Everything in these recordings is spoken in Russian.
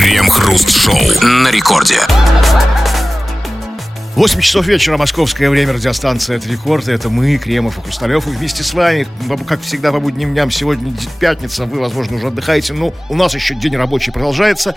Крем-хруст-шоу на рекорде. 8 часов вечера, московское время, радиостанция «Это рекорд». Это мы, Кремов и Хрусталев. И вместе с вами, как всегда, по будним дням, сегодня пятница, вы, возможно, уже отдыхаете, но у нас еще день рабочий продолжается.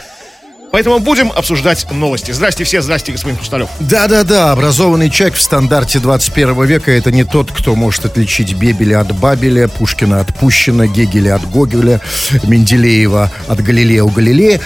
Поэтому будем обсуждать новости. Здрасте все, здрасте, господин Хрусталев. Да-да-да, образованный человек в стандарте 21 века это не тот, кто может отличить Бебеля от Бабеля, Пушкина от Пущина, Гегеля от Гогеля, Менделеева от Галилея у Галилея.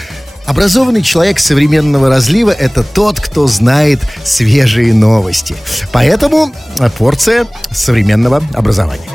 Образованный человек современного разлива – это тот, кто знает свежие новости. Поэтому порция современного образования.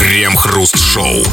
Крем-хруст-шоу.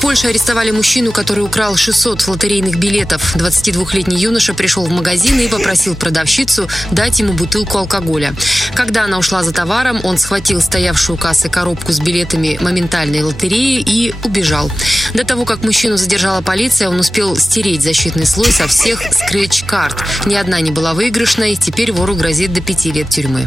Польше арестовали мужчину, который украл 600 лотерейных билетов. 22-летний юноша пришел в магазин и попросил продавщицу дать ему бутылку алкоголя. Когда она ушла за товаром, он схватил стоявшую у кассы коробку с билетами моментальной лотереи и убежал. До того, как мужчину задержала полиция, он успел стереть защитный слой со всех скретч-карт. Ни одна не была выигрышной, теперь вору грозит до пяти лет тюрьмы.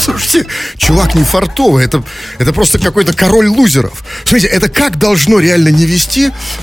Слушайте, чувак не фартовый, это, это просто какой-то король лузеров. Смотрите, это как должно реально не вести?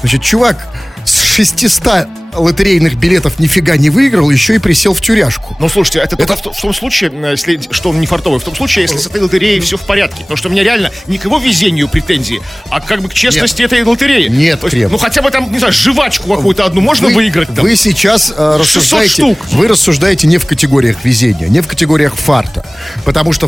Значит, чувак с 600 лотерейных билетов нифига не выиграл, еще и присел в тюряшку. Ну, слушайте, это, это... В, в том случае, если, что он не фартовый, в том случае, если с этой лотереей все в порядке. Потому что у меня реально не к его везению претензии, а как бы к честности Нет. этой лотереи. Нет, есть, Ну, хотя бы там, не знаю, жвачку какую-то одну можно вы, выиграть. Там. Вы сейчас э, рассуждаете... Штук. Вы рассуждаете не в категориях везения, не в категориях фарта. Потому что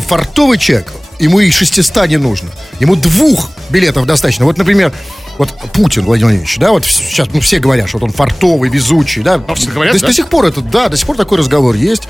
фартовый человек, ему и 600 не нужно. Ему двух билетов достаточно. Вот, например, вот Путин Владимир Владимирович, да, вот сейчас ну, все говорят, что вот он фартовый, везучий, да. А все говорят, до, да? до сих пор это, да, до сих пор такой разговор есть.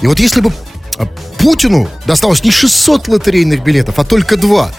И вот если бы а, Путину досталось не 600 лотерейных билетов, а только два,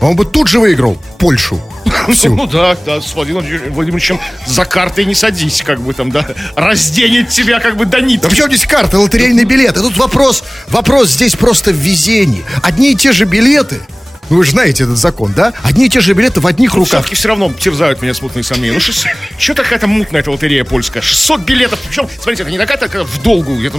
он бы тут же выиграл Польшу. Всю. Ну да, да, с Владимиром Владимировичем за картой не садись, как бы там, да, разденет тебя как бы до нитки. Да причем здесь карта, лотерейные билеты? Тут вопрос, вопрос здесь просто в везении. Одни и те же билеты – вы же знаете этот закон, да? Одни и те же билеты в одних ну, руках. Все-таки все равно терзают меня смутные сомнения. Ну, что, что такая-то мутная эта лотерея польская? 600 билетов. Причем, смотрите, это не такая такая в долгу, где-то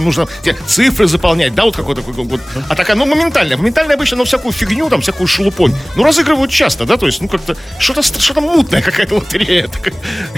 нужно те цифры заполнять, да, вот какой-то. Вот. А такая, ну, моментальная. Моментальная обычно, ну, всякую фигню, там, всякую шелупонь. Ну, разыгрывают часто, да, то есть, ну, как-то что-то что мутная какая-то лотерея.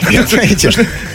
Знаете,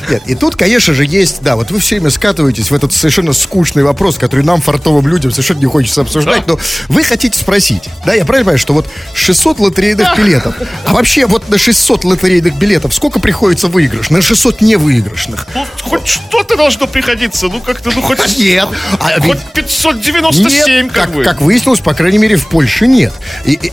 нет, и тут, конечно же, есть, да, вот вы все время скатываетесь в этот совершенно скучный вопрос, который нам, фартовым людям, совершенно не хочется обсуждать, но вы хотите спросить, да, я правильно понимаю, что вот 600 лотерейных билетов. А вообще вот на 600 лотерейных билетов сколько приходится выигрыш? На 600 невыигрышных. Ну, хоть что-то должно приходиться. Ну, как-то, ну, хоть... Нет. А, хоть 597, нет, как, как бы. Как выяснилось, по крайней мере, в Польше нет. И, и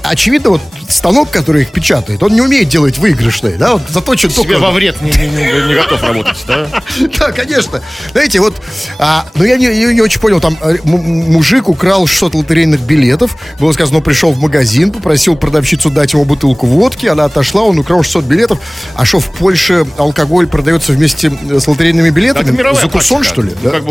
очевидно, вот станок, который их печатает, он не умеет делать выигрышные, да, вот заточен Себе только... во вред не, не, не, не готов работать, да? Да, конечно. Знаете, вот, а, ну, я не, не, не очень понял, там э, мужик украл 600 лотерейных билетов, было сказано, он пришел в магазин, попросил продавщицу дать ему бутылку водки, она отошла, он украл 600 билетов. А что, в Польше алкоголь продается вместе с лотерейными билетами? Да, Закусон, что ли? Ну, да? как бы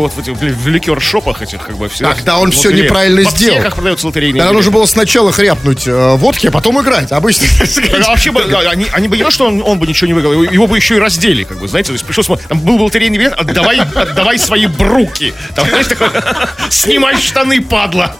вот в, этих, в ликер-шопах этих, как бы, все. Тогда он все неправильно в сделал. как продаются лотерейные Тогда нужно было сначала хряпнуть э, водки, а потом играть. Обычно. А вообще, они, они бы не что он, он бы ничего не выиграл, его бы еще и раздели, как бы, знаете, то есть пришел, там был лотерейный билет, отдавай, отдавай свои бруки. Там, знаешь, такой, снимай штаны, падла.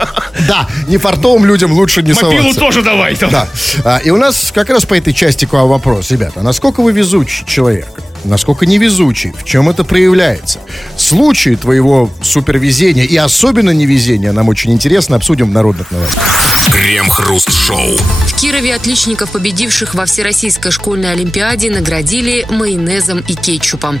Да, нефартовым людям лучше не Мобилу соваться. тоже давай. Там. Да. А, и у нас как раз по этой части к вам вопрос, ребята. Насколько вы везучий человек? Насколько невезучий, в чем это проявляется. Случаи твоего супервезения и особенно невезения нам очень интересно обсудим в народных новостях. Крем-хруст-шоу. В Кирове отличников, победивших во Всероссийской школьной олимпиаде, наградили майонезом и кетчупом.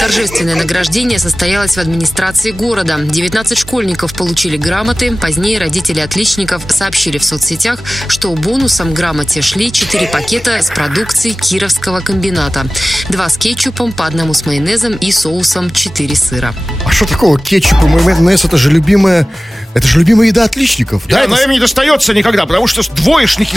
Торжественное награждение состоялось в администрации города. 19 школьников получили грамоты. Позднее родители отличников сообщили в соцсетях, что бонусом грамоте шли 4 пакета с продукцией Кировского комбината. Два с кетчупом кетчупом, по одному с майонезом и соусом 4 сыра. А что такого? Кетчуп и майонез это же любимая это же любимая еда отличников, да? Но им не достается никогда, потому что двоечники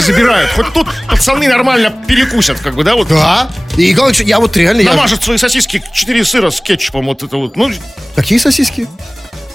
забирают. Хоть тут пацаны нормально перекусят, как бы, да? Вот. Да. И главное, я вот реально... Намажут я... свои сосиски 4 сыра с кетчупом, вот это вот. Ну... Какие сосиски?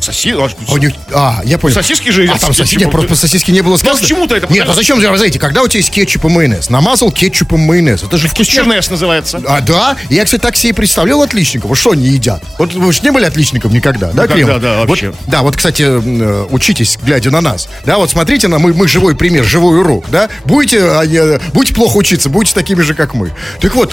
Соси... А, них- а, я понял. Сосиски же А там с соси... кетчупом. Нет, просто по сосиске не было сказано. почему-то это Нет, а зачем, знаете, когда у тебя есть кетчуп и майонез? Намазал кетчупом майонез. Это же вкуснее. Чернес называется. А, да? Я, кстати, так себе и представлял отличников. Вот что они едят? Вот вы же не были отличником никогда, да, Никогда, Кремов? да, Вот- вообще. да, вот, кстати, э, учитесь, глядя на нас. Да, вот смотрите на мы, мы живой пример, живой урок, да? Будете, а, не- будете плохо учиться, будете такими же, как мы. Так вот,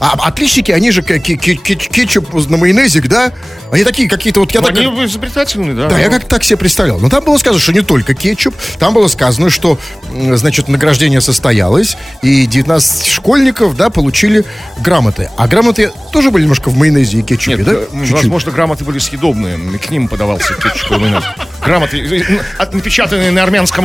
а отличники, они же ке- ке- ке- ке- кетчуп на майонезик, да? Они такие какие-то вот... Я Ну, так, Они изобретательные, да. Да, я как так себе представлял. Но там было сказано, что не только кетчуп, там было сказано, что, значит, награждение состоялось, и 19 школьников, да, получили грамоты. А грамоты тоже были немножко в майонезе и кетчупе, Нет, да? э, Чуть-чуть. возможно, грамоты были съедобные. К ним подавался кетчуп и майонез. Грамоты, э, от- напечатанные на армянском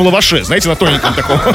лаваше, знаете, на тоненьком таком.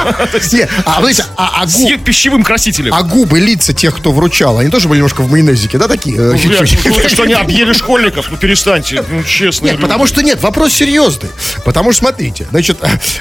А, а, а С пищевым красителем. а губы, лица тех, кто вручал, они тоже были немножко в майонезике, да, такие? э, Ну, ну, что они объели школьников? Ну, перестаньте, ну, честно. Нет, потому что нет, вопрос серьезный. Потому что, смотрите, значит,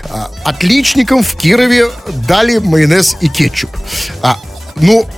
а, отличникам в Кирове дали майонез и кетчуп. А, ну,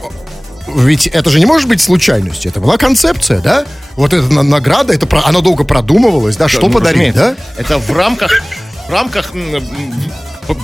ведь это же не может быть случайностью. Это была концепция, да? Вот эта на- награда, это про- она долго продумывалась, да? Что Ну, подарить, да? Это в рамках, в рамках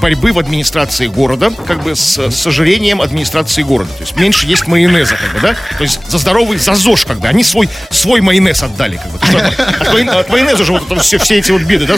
борьбы в администрации города, как бы с, с ожирением администрации города. То есть меньше есть майонеза, как бы, да? То есть за здоровый, за ЗОЖ, как бы. Они свой, свой майонез отдали, как бы. То есть от, от майон- от майонеза же вот это все, все эти вот беды, да?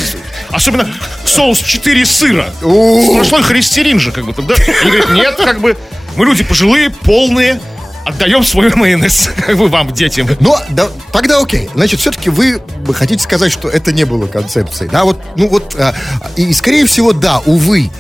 Особенно соус 4 сыра. Сплошной холестерин же, как бы, да? Они говорят, нет, как бы, мы люди пожилые, полные, отдаем свой майонез, бы, вам, детям. Но да, тогда окей. Значит, все-таки вы хотите сказать, что это не было концепцией. Да, вот, ну вот, а, и, скорее всего, да, увы.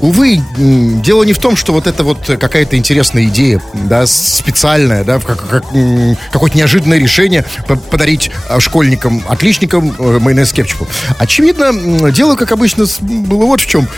Увы, дело не в том, что вот это вот какая-то интересная идея, да, специальная, да, как, как, какое-то неожиданное решение по- подарить а, школьникам, отличникам э, майонез с кетчупом. Очевидно, дело, как обычно, было вот в чем.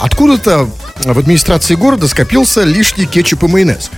Откуда-то в администрации города скопился лишний кетчуп и майонез.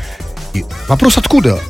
И вопрос откуда?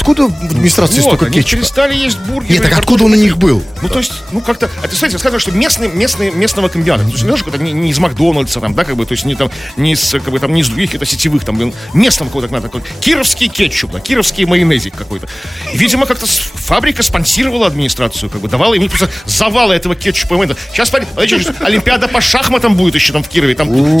Откуда в администрации Вот, столько кетчупа? перестали есть бургеры. Нет, так откуда он у них был? Ну, то есть, ну, как-то... А ты, смотрите, сказано, что местный, местный, местного комбината. То есть, не, какой-то не, не из Макдональдса, там, да, как бы, то есть, не, там, не из, как бы, там, не из других каких-то сетевых, там, местного какого-то, надо, такой, кировский кетчуп, да, кировский майонезик какой-то. Видимо, как-то фабрика спонсировала администрацию, как бы, давала им просто завалы этого кетчупа и майонеза. Сейчас, подожди, Олимпиада по шахматам будет еще там в Кирове, там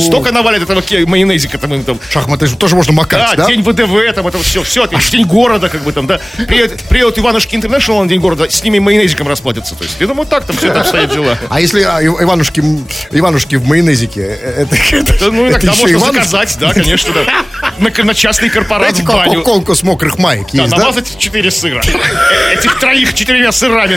столько навалят этого майонезика, там, им там, Шахматы же тоже можно макать, да, да? день ВДВ, там это все, все, день города, как бы там, да. Приедут, приедут Иванушки Интернешнл на день города, с ними майонезиком расплатятся. То есть, я думаю, так там все там стоят дела. А если а, Ив- Иванушки, Иванушки в майонезике, э, это, это, Ну, это иногда еще можно Иванушки? заказать, да, конечно, да. На, на частный корпорат Знаете, в баню. конкурс мокрых маек Да, есть, да? намазать четыре сыра. Э, Этих троих четырьмя сырами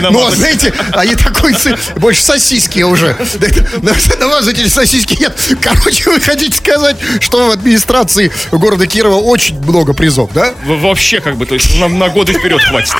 Ну, намазать. знаете, они такой цы- больше сосиски уже. Да это- На на вас эти сосиски нет. Короче, вы хотите сказать, что в администрации города Кирова очень много призов, да? Вообще, как бы, то есть на, годы вперед хватит.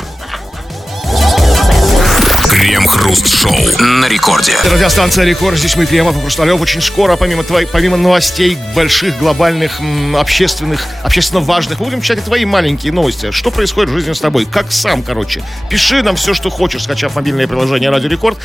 Крем-хруст-шоу на рекорде. Радиостанция Рекорд, здесь мы, Кремов и Хрусталев. Очень скоро, помимо, твои, помимо новостей больших, глобальных, м, общественных, общественно важных, мы будем читать и твои маленькие новости. Что происходит в жизни с тобой? Как сам, короче. Пиши нам все, что хочешь, скачав мобильное приложение Радио Рекорд.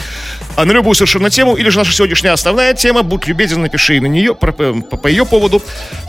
А на любую совершенно тему, или же наша сегодняшняя основная тема, будь любезен, напиши на нее, про- по, по ее поводу.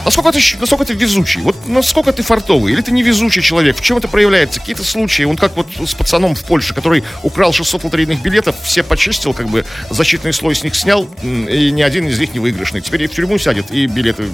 Насколько ты, насколько ты везучий? Вот насколько ты фартовый? Или ты невезучий человек? В чем это проявляется? Какие-то случаи? Он как вот с пацаном в Польше, который украл 600 лотерейных билетов, все почистил, как бы защитный слой с них снял, и ни один из них не выигрышный. Теперь и в тюрьму сядет, и билеты,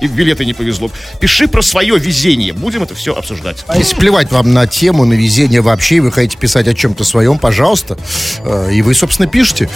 и в билеты не повезло. Пиши про свое везение. Будем это все обсуждать. А если плевать вам на тему, на везение вообще, и вы хотите писать о чем-то своем, пожалуйста. Э, И вы, собственно, пишете.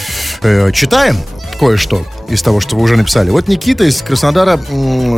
Э, Читаем кое-что из того, что вы уже написали. Вот Никита из Краснодара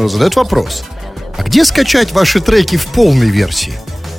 задает вопрос. А где скачать ваши треки в полной версии?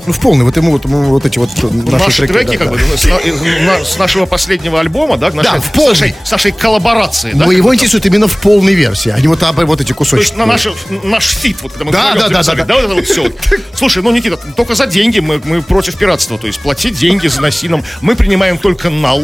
Ну, в полной, вот ему вот, вот эти вот наши, Наши, треки, да, как да. бы, с, на- с нашего последнего альбома, да, нашей- Да, в полной. с, нашей, с нашей коллаборации, да, Но его интересует именно в полной версии, а не вот, об- вот эти То кусочки. есть на наш, наш feat, вот когда мы Да, вдвоем да, да, записали, да, вот это вот все. Слушай, ну, Никита, только за деньги мы, мы против пиратства. То есть платить деньги, заноси нам. Мы принимаем только нал.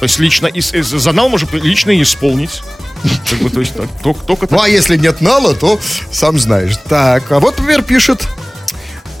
То есть лично из, из- за нал можно лично исполнить. Как бы, то есть так, только, только. Ну, а если нет нала, то сам знаешь. Так, а вот, например, пишет...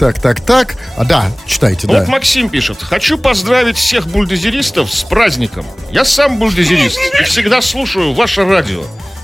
Так, так, так. А, да, читайте, Ну, да. Вот Максим пишет. Хочу поздравить всех бульдозеристов с праздником. Я сам бульдозерист и всегда слушаю ваше радио.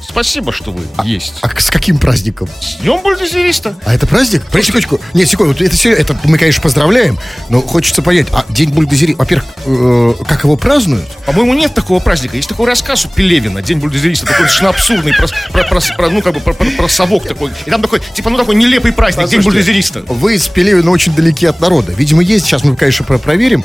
Спасибо, что вы есть. А с каким праздником? С днем бульдозериста. А это праздник? Подожди секундочку. Нет, секунду. Это, серьё- это мы, конечно, поздравляем, но хочется понять. А День бульдозериста, во-первых, э, как его празднуют? По-моему, нет такого праздника. Есть такой рассказ у Пелевина, День бульдозериста, такой совершенно абсурдный, про, про- про- про- ну, как бы, про, про- про совок такой. И там такой, типа, ну, такой нелепый праздник, День Послушайте, бульдозериста. Вы с Пелевина очень далеки от народа. Видимо, есть, сейчас мы, конечно, про- проверим.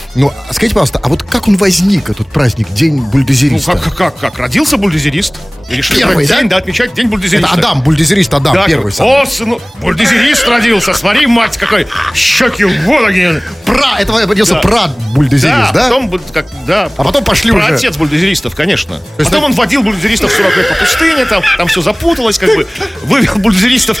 Но скажите, пожалуйста, а вот как он возник, этот праздник, День Ну, бульдозериста? как, как, как, как? Родился бульдозерист? Решили Первый, да? день, да, отмечать День Это бульдозериста. Адам, бульдозерист Адам, Да, первый. самый. О, сыну, бульдозерист родился, смотри, мать, какой щеки вот они. Пра, это родился Да. прад Да, бульдозерист, да? потом, бу- как, да. А потом пошли про уже. отец бульдозеристов, конечно. есть потом так- он водил бульдозеристов 40 лет по пустыне, там, там все запуталось, как бы, вывел бульдозеристов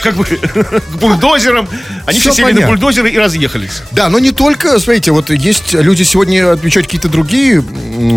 как бы к бульдозерам. Они Всё все сели понятно. на бульдозеры и разъехались. Да, но не только, смотрите, вот есть люди сегодня отмечают какие-то другие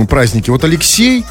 праздники. Вот Алексей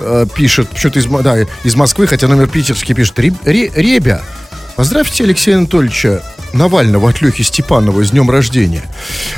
э, пишет, что-то из, да, из Москвы, хотя номер питерский пишет. «Ре- ре- Ребя, поздравьте Алексея Анатольевича Навального от Лехи Степанова с днем рождения.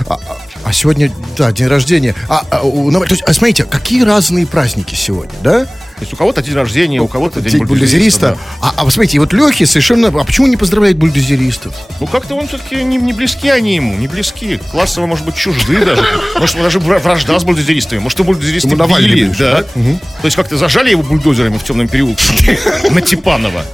А, а- а сегодня, да, день рождения. А, а, у то есть, а смотрите, какие разные праздники сегодня, да? То есть у кого-то день рождения, у кого-то день, День бульдозериста. да. А, а вы смотрите, вот Лехи совершенно... А почему не поздравляет бульдозеристов? Ну, как-то он все-таки не, не близки они ему, не близки. Классово, может быть, чужды даже. Может, даже вра- вражда с бульдозеристами. Может, и бульдозеристы били, да. То есть как-то зажали его бульдозерами в темном переулке на Типанова.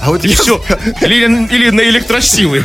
А вот И все. Или, или на электросилы.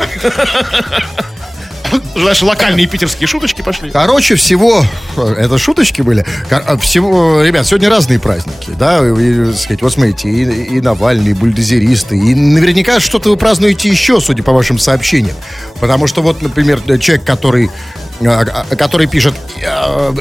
Наши локальные питерские шуточки пошли. Короче, всего, это шуточки были. А, Всего, ребят, сегодня разные праздники, да, и, сказать, вот смотрите, и, и Навальный, и бульдозеристы, и наверняка что-то вы празднуете еще, судя по вашим сообщениям. Потому что вот, например, человек, который, а, а, который пишет,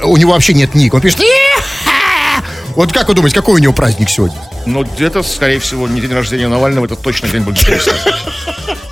у него вообще нет ник, он пишет, вот как вы думаете, какой у него праздник сегодня? Но где-то, скорее всего, не день рождения Навального, это точно день бульдозериста.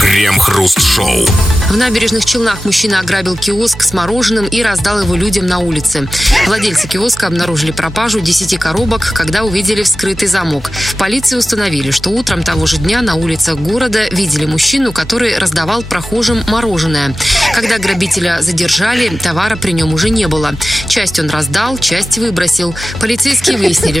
Крем-хруст-шоу. В набережных Челнах мужчина ограбил киоск с мороженым и раздал его людям на улице. Владельцы киоска обнаружили пропажу 10 коробок, когда увидели вскрытый замок. В полиции установили, что утром того же дня на улицах города видели мужчину, который раздавал прохожим мороженое. Когда грабителя задержали, товара при нем уже не было. Часть он раздал, часть выбросил. Полицейские выяснили,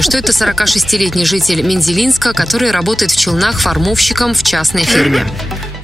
что это 46-летний житель Мензелинска, который работает в Челнах формовщиком в частной фирме.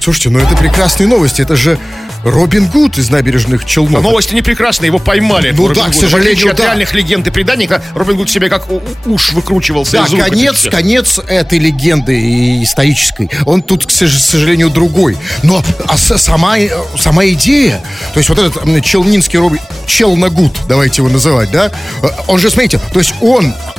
Слушайте, ну это прекрасные новости, это же Робин Гуд из набережных Но Челнов. новости не прекрасные, его поймали. Ну Робин да, к Гуда. В сожалению, от да. реальных легенд и преданий, Робин Гуд себе как уж выкручивался Да, из рук конец, конец этой легенды и исторической. Он тут, к сож- сожалению, другой. Но а сама, сама идея, то есть вот этот челнинский Робин, Челнагут, давайте его называть, да? Э, Он же, смотрите, то есть он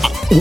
а,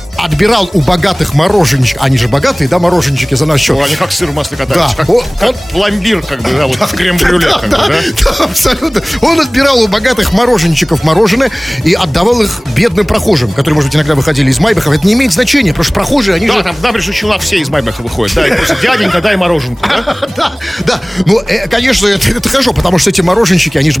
отбирал у богатых мороженщиков, они же богатые, да, мороженщики за наш счет. Ну, они как сыр в масле катаются. Да. Как, О, как пломбир, как бы, да, вот в крем-брюле, Да, как бы, да, да. да, абсолютно. Он отбирал у богатых мороженщиков мороженое и отдавал их бедным прохожим, которые, может быть, иногда выходили из Майбахов. Это не имеет значения, потому что прохожие, они Да, же... там в набережных Челнах все из Майбаха выходят. Да, и просто дяденька, дай мороженку, да? Да, да. Ну, э, конечно, это, хорошо, потому что эти мороженщики, они же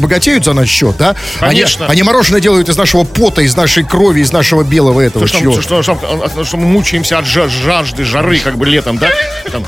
богатеют за наш счет, да? Конечно. Они, мороженое делают из нашего пота, из нашей крови, из нашего белого этого чего. что, что, что- что мы мучаемся от жа- жажды, жары, как бы летом, да? Там,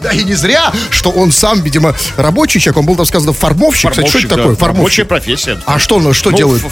Да, и не зря, что он сам, видимо, рабочий человек. Он был, там сказано, формовщик. Кстати, что это такое? Рабочая Формовщик. профессия. А что он что Ну, делает?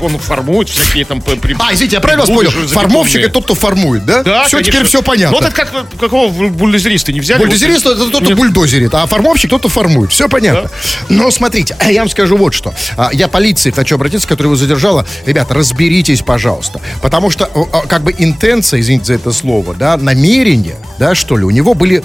Он формует всякие там... А, извините, я правильно вас понял? Формовщик это тот, кто формует, да? Да, Все, теперь все понятно. Ну, это как, какого бульдозериста не взяли? Бульдозерист это тот, кто бульдозерит, а формовщик кто-то формует. Все понятно. Но смотрите, я вам скажу вот что. А, Я полиции хочу обратиться, которая его задержала. Ребята, разберитесь, пожалуйста. Потому что, как бы, интенция, извините за это слово, да, намерения, да, что ли, у него были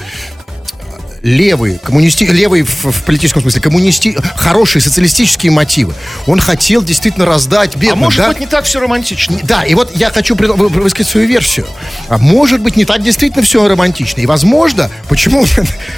левые, коммунисти, левые в, в политическом смысле, коммунисти, хорошие социалистические мотивы. Он хотел действительно раздать А бедным, может да? быть, не так все романтично. Да, и вот я хочу высказать свою версию. А может быть, не так действительно все романтично. И, возможно, почему,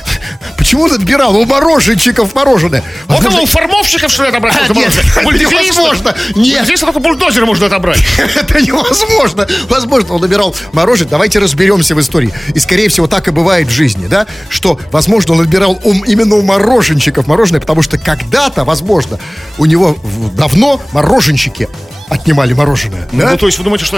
почему он отбирал у мороженщиков мороженое? Он Возможно, кого, у формовщиков, что ли, отобрать? А, нет, невозможно. Нет. Бульдозериста только бульдозер можно отобрать. Это невозможно. Возможно, он набирал мороженое. Давайте разберемся в истории. И, скорее всего, так и бывает в жизни, да? Что, возможно, он отбирал у- именно у мороженщиков мороженое, потому что когда-то, возможно, у него давно мороженщики отнимали мороженое. Ну, да? то есть вы думаете, что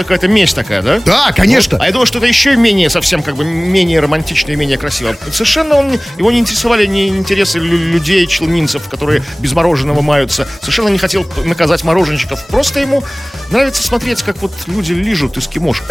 это какая-то месть такая, да? Да, конечно. А я думаю, что это еще менее, совсем как бы менее романтично и менее красиво. Совершенно он, его не интересовали ни интересы лю- людей, челнинцев, которые без мороженого маются. Совершенно не хотел наказать мороженщиков. Просто ему нравится смотреть, как вот люди лижут эскимошку.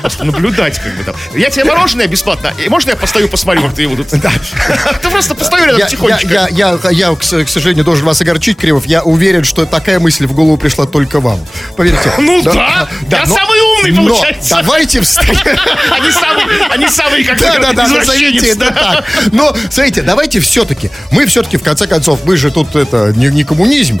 Просто наблюдать как бы там. Я тебе мороженое бесплатно. И можно я постою, посмотрю, как ты его тут... Ты просто постою рядом тихонечко. я, к сожалению, должен вас огорчить, Кривов. Я уверен, что такая мысль в голову пришла только вам. Поверьте. Ну да, я но- самый умный, но получается. давайте встать. Они самые, они самые, как Да, да, да, назовите это так. Но, смотрите, давайте все-таки, мы все-таки, в конце концов, мы же тут это не, не коммунизм.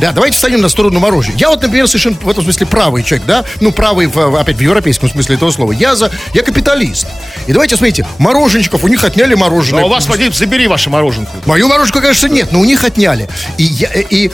Да, давайте встанем на сторону мороженого. Я вот, например, совершенно в этом смысле правый человек, да? Ну, правый, в- опять, в европейском смысле этого слова. Я за, я капиталист. И давайте, смотрите, мороженщиков, у них отняли мороженое. А у вас, Вадим, забери вашу мороженку. Мою мороженку, конечно, нет, но у них отняли. И, я, и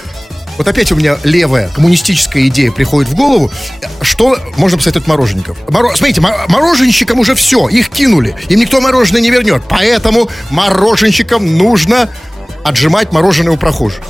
вот опять у меня левая коммунистическая идея приходит в голову. Что можно посоветовать мороженников? Моро... Смотрите, мо- мороженщикам уже все, их кинули. Им никто мороженое не вернет. Поэтому мороженщикам нужно отжимать мороженое у прохожих.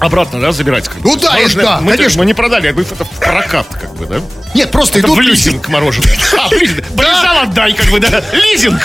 Обратно, да, забирать? как? Ну да, Мороженое да, мы, конечно. Мы не продали, говорю, это в прокат, как бы, да? Нет, просто Это идут в лизинг мороженое. А, в лизинг. Полежал, отдай, как бы, да. Лизинг.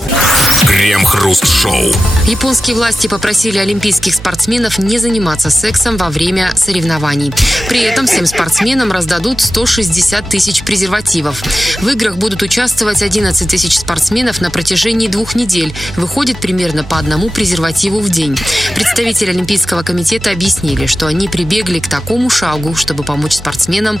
Крем-хруст-шоу. Японские власти попросили олимпийских спортсменов не заниматься сексом во время соревнований. При этом всем спортсменам раздадут 160 тысяч презервативов. В играх будут участвовать 11 тысяч спортсменов на протяжении двух недель. Выходит примерно по одному презервативу в день. Представители Олимпийского комитета объяснили, что они прибегли к такому шагу, чтобы помочь спортсменам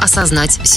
осознать ситуацию.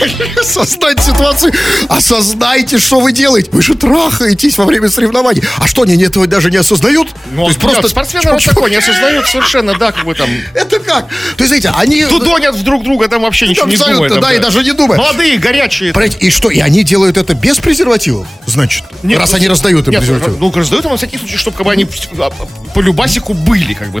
Осознайте ситуацию. Осознайте, что вы делаете. Вы же трахаетесь во время соревнований. А что, они этого даже не осознают? Ну, просто спортсмены вот такой не осознают совершенно, да, как бы там. Это как? То есть, знаете, они... Тудонят в друг друга, там вообще ничего не думают. да, и даже не думают. Молодые, горячие. Понимаете, И что, и они делают это без презервативов? Значит, раз ну, они раздают им презервативы. Ну, раздают им на всякий случай, чтобы как бы они а, по любасику были, как бы,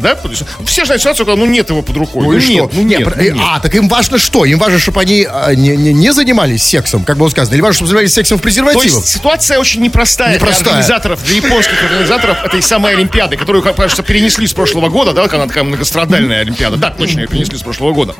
да? То есть, все знают ситуацию, когда ну нет его под рукой. Ну и что? нет, ну Не, нет, ну, нет. А, так им важно что? Им важно, чтобы они а, не, не, не занимались сексом, как было сказано, или важно, чтобы занимались сексом в То презервативах? есть ситуация очень непростая, Непростая. для организаторов, для японских организаторов этой самой Олимпиады, которую, кажется, перенесли с прошлого года, да, когда она такая многострадальная Олимпиада. Да, точно, ее перенесли с прошлого года.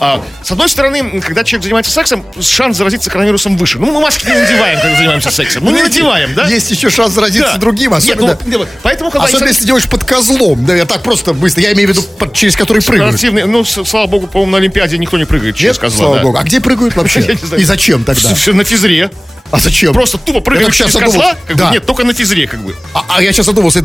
А, с одной стороны, когда человек занимается сексом, шанс заразиться коронавирусом выше. Ну, мы маски не надеваем, когда занимаемся сексом. Ну, не надеваем, да? Есть еще шанс заразиться Да. другим, Нет, особенно... ну, нет, поэтому, когда Особенно если делаешь под козлом. Да, я так просто быстро. Я имею в виду, через который прыгают. Ну, слава богу, по-моему, на Олимпиаде никто не прыгает через Нет, козла. слава да. богу. А где прыгают вообще? Не. И зачем тогда? На физре. А зачем? Просто тупо прыгают через сейчас козла. задумался. как бы, Да. Нет, только на физре, как бы. А, а я сейчас задумался, это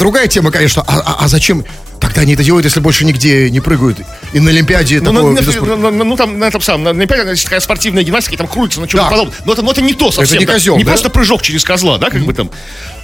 другая тема, конечно. А, а- а зачем? Тогда они это делают, если больше нигде не прыгают. И на Олимпиаде Ну, такого на- на- спорта. на- на- ну, там, на этом самом, на Олимпиаде есть такая спортивная гимнастика, там крутится, на чем-то Да. подобное. Но это, но это не то совсем. не да. козел, Не да? просто прыжок через козла, да, как бы там.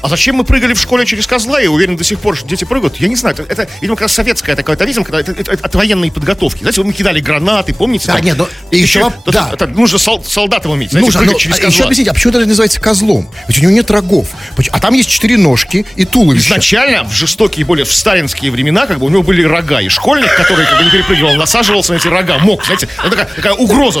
А зачем мы прыгали в школе через козла, и уверен до сих пор, что дети прыгают? Я не знаю, это, это видимо, как раз советская такая атовизм, когда это, это- от военной подготовки. Знаете, мы кидали гранаты, помните? Да, там? нет, ну, и еще это- да. это нужно сол- солдатам уметь, знаете, Нужно, прыгать ну, через а козла. еще объясните, а почему это называется козлом? Ведь у него нет рогов. А там есть четыре ножки и туловище. Изначально, в жестокие, более в сталинские времена, как бы у него были рога. И школьник, который как бы не перепрыгивал, насаживался на эти рога, мог, знаете, это такая, такая угроза,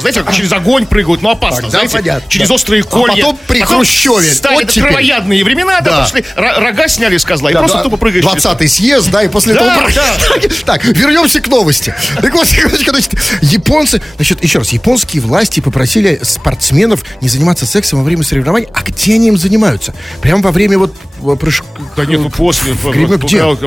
знаете, как через огонь прыгают, ну опасно, Тогда знаете, понятно. через Да. острые А колья. потом при Хрущеве, стали это теперь. травоядные времена, да, Да. пошли, ро- рога сняли с козла, и просто тупо прыгаешь. через 20-й съезд, да, и после этого... Так, вернемся к новости. Так вот, секундочку, значит, японцы... Значит, еще раз, японские власти попросили спортсменов не заниматься сексом во время соревнований. А где они им занимаются? Прямо во время вот прыжка... Да нет, ну после, в- где? когда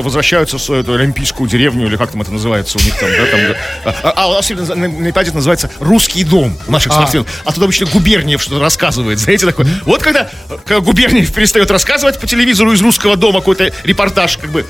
возвращаются в эту олимпийскую деревню, или как там это называется у них там, да, там, а, а у нас на, это называется русский дом наших спортсменов. А туда обычно Губерниев что-то рассказывает, знаете, такое. Вот когда, когда Губерниев перестает рассказывать по телевизору из русского дома какой-то репортаж, как бы,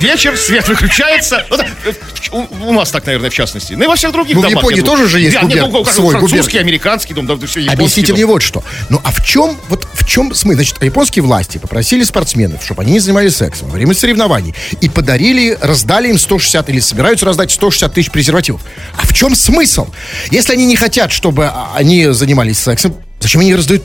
Вечер, свет выключается. Ну, э, у, у нас так, наверное, в частности. Ну и во всех других Ну, в домах. Японии я думаю. тоже же есть Да, нет, губер- ну, как свой французский, губерний. американский дом, да, все Объясните дом. мне вот что. Ну, а в чем, вот в чем смысл? Значит, японские власти попросили спортсменов, чтобы они не занимались сексом во время соревнований и подарили, раздали им 160 или собираются раздать 160 тысяч презервативов. А в чем смысл? Если они не хотят, чтобы а, они занимались сексом, зачем они раздают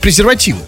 презервативы?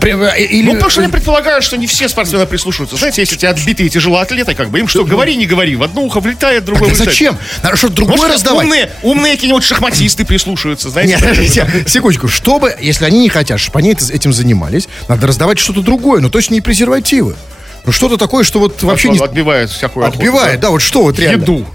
При- а, Или... Ну, потому что я предполагаю, что не все спортсмены прислушиваются. Знаете, если тебя отбитые тяжелоатлеты, как бы им что, говори, не говори. В одно ухо влетает, в другое Тогда вылетает. зачем? Надо что-то другое Может, раздавать. умные, умные какие-нибудь шахматисты прислушиваются, знаете. Нет, подождите, секундочку. Чтобы, если они не хотят, чтобы они этим занимались, надо раздавать что-то другое, но точно не презервативы. Ну что-то такое, что вот вообще не... Отбивает всякую охоту, Отбивает, да, вот что вот реально. Еду.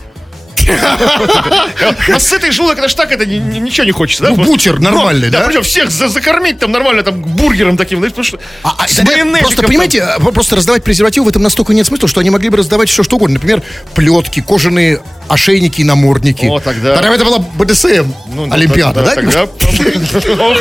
А с этой желудок, это ж так, это ни- ни- ничего не хочется, да? Ну, бутер нормальный, да? причем всех за- закормить там нормально, там, бургером таким, знаешь, потому что А, а, с просто, понимаете, а, просто раздавать презервативы в этом настолько нет смысла, что они могли бы раздавать все что угодно. Например, плетки, кожаные ошейники и намордники. О, тогда- это была БДСМ Ну, Олимпиада, да? Тогда, ох,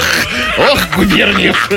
ох, Губерниев.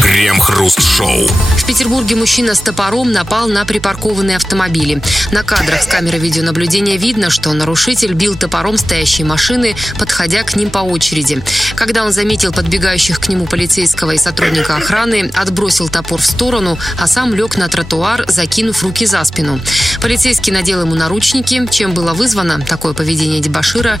Крем-хруст-шоу. В Петербурге мужчина с топором напал на припаркованные автомобили. На кадрах с камеры видеонаблюдения видно, что нарушитель бил топором стоящие машины, подходя к ним по очереди. Когда он заметил подбегающих к нему полицейского и сотрудника охраны, отбросил топор в сторону, а сам лег на тротуар, закинув руки за спину. Полицейский надел ему наручники. Чем было вызвано такое поведение дебашира,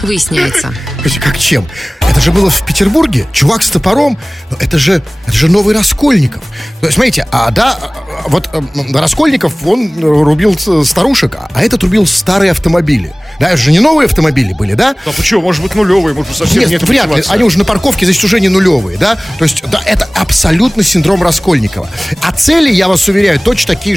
выясняется. Как чем? Это же было в Петербурге. Чувак с топором. Это же, это же новый Раскольников. То есть, смотрите, а да, а, вот э, м, Раскольников, он рубил старушек, а этот рубил старые автомобили. Да, это же не новые автомобили были, да? Да почему? Может быть, нулевый, может быть, совсем Нет, нет вряд ли. Они уже на парковке, здесь уже не нулевые, да? То есть, да, это абсолютно синдром Раскольникова. А цели, я вас уверяю, точно такие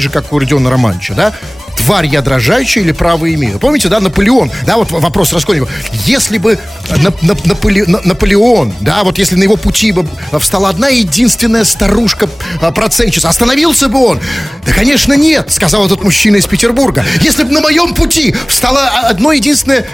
же, как у Родиона Романовича, да? Тварь я дрожащая или право имею? Помните, да, Наполеон, да, вот вопрос Раскольникова. Если бы На- На- Наполе- На- Наполеон, да, вот если на его пути бы встала одна единственная старушка а, процентщица, остановился бы он? Да, конечно, нет, сказал этот мужчина из Петербурга. Если бы на моем пути встала а, одно единственное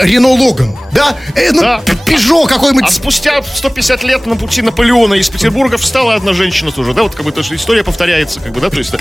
Рено Логан, да? Э, ну, Да. Пежо какой-нибудь. А спустя 150 лет на пути Наполеона из Петербурга встала одна женщина тоже, да, вот как бы то, что история повторяется, как бы, да, то есть,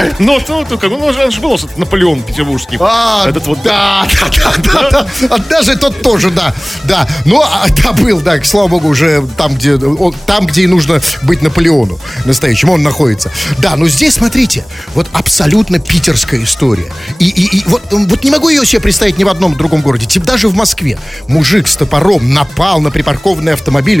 ну, ну, ну, как ну, он же был этот Наполеон петербургский. А, этот вот, да, да, да, да, да. А даже тот тоже, да, да. Ну, а, да, был, да, слава богу, уже там, где, он, там, где и нужно быть Наполеону настоящему, он находится. Да, но здесь, смотрите, вот абсолютно питерская история. И, и, и вот, вот не могу ее себе представить ни в одном другом городе, типа даже в Москве. Мужик с топором напал на припаркованный автомобиль,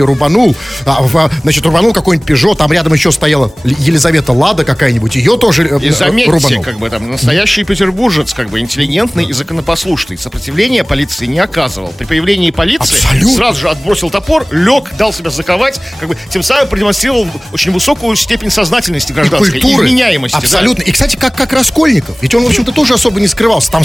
рубанул, а, в- значит, рубанул какой-нибудь Пежо, там рядом еще стояла Елизавета Лада какая-нибудь, ее тоже э, И заметьте, рубанул. как бы там настоящий петербуржец, как бы интеллигентный и законопослушный. Сопротивления полиции не оказывал. При появлении полиции Абсолютно. сразу же отбросил топор, лег, дал себя заковать, как бы тем самым продемонстрировал очень высокую степень сознательности и гражданской культуры. и вменяемости. да. Абсолютно. И, кстати, как, как Раскольников. Ведь он, в общем-то, тоже особо не скрывался. Там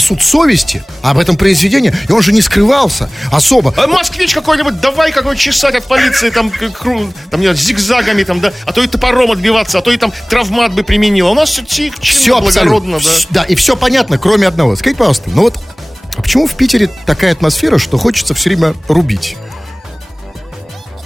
суд совести об этом произведении, и он же не скрывался особо. А москвич какой-нибудь, давай какой чесать от полиции, там, кру- там не зигзагами, там, да, а то и топором отбиваться, а то и там травмат бы применил. А у нас все тихо, Все благородно, абсолютно. да. Да, и все понятно, кроме одного. Скажите, пожалуйста, ну вот а почему в Питере такая атмосфера, что хочется все время рубить?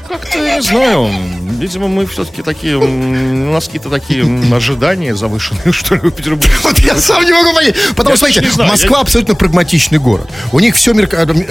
Как-то, я не знаю, видимо, мы все-таки такие, у нас какие-то такие ожидания завышенные, что ли, в Петербурге. Вот я сам не могу понять. Потому что, смотрите, не знаю, Москва я- абсолютно прагматичный город. У них все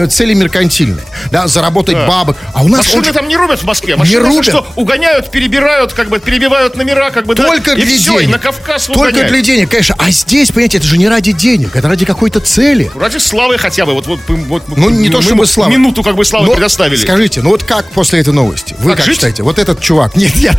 цели меркантильные. Да, заработать Да. бабок. А у нас Машины очень- там не рубят в Москве. Машины рубят. что, угоняют, перебирают, как бы, перебивают номера, как бы, да, Только и для все, денег. и на Кавказ Только выгоняют. для денег, конечно. А здесь, понимаете, это же не ради денег, это ради какой-то цели. Ради славы хотя бы, вот, вот, вот Ну, не мы то, чтобы слава. Минуту, как бы, славы Но предоставили. Скажите, ну вот как после этой новости? Вы Как как, считаете? Вот этот чувак. Нет, нет.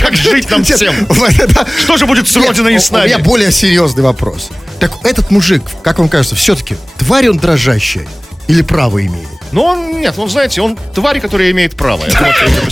Как жить нам всем? Что же будет с Родиной и с У меня нами? более серьезный вопрос. Так этот мужик, как вам кажется, все-таки тварь он дрожащая или право имеет? Но он, нет, он, знаете, он тварь, которая имеет право.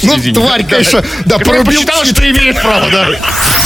Ну, тварь, конечно, да, порубил что имеет право, да.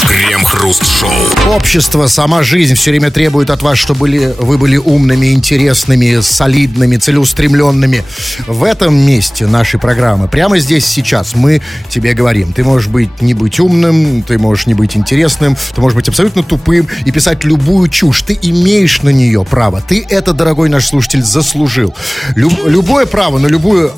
Крем-хруст-шоу. Общество, сама жизнь все время требует от вас, чтобы вы были умными, интересными, солидными, целеустремленными. В этом месте нашей программы, прямо здесь сейчас, мы тебе говорим. Ты можешь быть не быть умным, ты можешь не быть интересным, ты можешь быть абсолютно тупым и писать любую чушь. Ты имеешь на нее право. Ты это, дорогой наш слушатель, заслужил. Люб- любое право на любую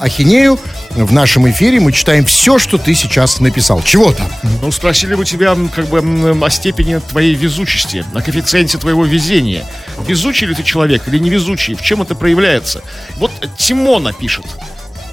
ахинею в нашем эфире мы читаем все, что ты сейчас написал. Чего там? Ну, спросили бы тебя как бы о степени твоей везучести, о коэффициенте твоего везения. Везучий ли ты человек или невезучий? В чем это проявляется? Вот Тимона пишет.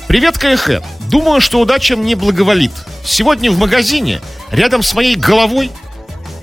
Привет, КХ. Думаю, что удача мне благоволит. Сегодня в магазине рядом с моей головой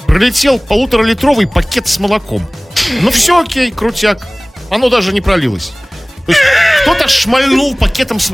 пролетел полуторалитровый пакет с молоком. Ну все окей, крутяк. Оно даже не пролилось. Кто-то шмальнул пакетом с...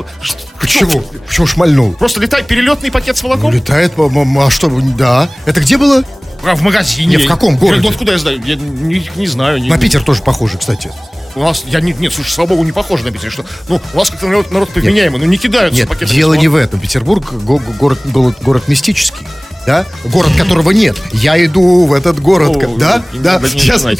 Почему? Почему шмальнул? Просто летай перелетный пакет с молоком? Летает, м- м- а что, да. Это где было? А в магазине. Не, в каком Я- городе? Ну, откуда я знаю? Я не, не знаю. Не, На Питер тоже похоже, кстати. У нас, я не, нет, слушай, слава богу, не похоже на Питер. Что, ну, у нас как-то народ, народ повменяемый, ну не кидаются Нет, пакетами дело не в этом. Петербург го- город, город, город мистический. Да, город которого нет. Я иду в этот город, О, да, не- да, сейчас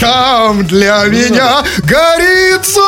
там для меня горится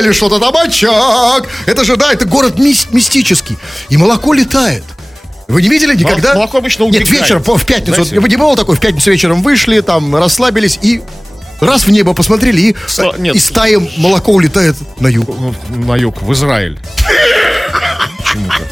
или что-то там очаг. Это же, да, это город мис- мистический. И молоко летает. Вы не видели никогда? молоко обычно Нет, убегает. вечером, по- в пятницу. Знаете? Вот, не было такой, в пятницу вечером вышли, там, расслабились и раз в небо посмотрели, и, Сла- э, нет. и стая молоко улетает на юг. Ну, На юг, в Израиль. Почему-то.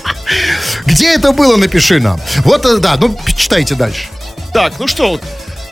Где это было, напиши нам. Вот, э, да, ну, читайте дальше. Так, ну что, вот,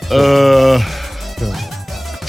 э,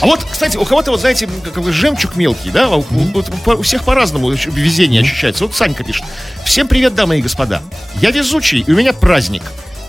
а вот, кстати, у кого-то, вот, знаете, как бы жемчуг мелкий, да, у, у- у всех по-разному везение ощущается. Вот Санька пишет. Всем привет, дамы и господа. Я везучий, и у меня праздник.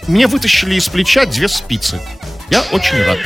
Мне вытащили из плеча две спицы. Я очень рад.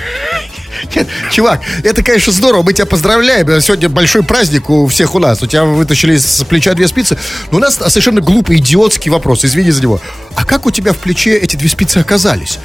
Нет, Чувак, это, конечно, здорово, мы тебя поздравляем. Сегодня большой праздник у всех у нас. У тебя вытащили из плеча две спицы. Но у нас совершенно глупый, идиотский вопрос, извини за него. А как у тебя в плече эти две спицы оказались?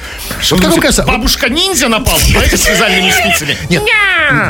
Вот как вам кажется? Бабушка-ниндзя напал, знаете, с вязальными спицами. Нет,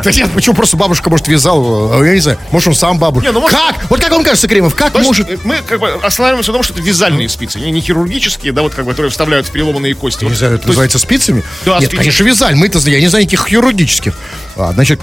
да нет, почему просто бабушка, может, вязал, э, я не знаю, может, он сам бабушка. Не, ну, может- Как? Вот как вам кажется, Кремов, как Потому может... что Мы как бы останавливаемся на том, что это вязальные спицы, не, не хирургические, да, вот как бы, которые вставляют в переломанные кости. Я не Вот, знаю, это то есть- называется спицами? Да, Нет, спицы. конечно, вязаль. Мы-то, я не знаю никаких хирургических. А, значит,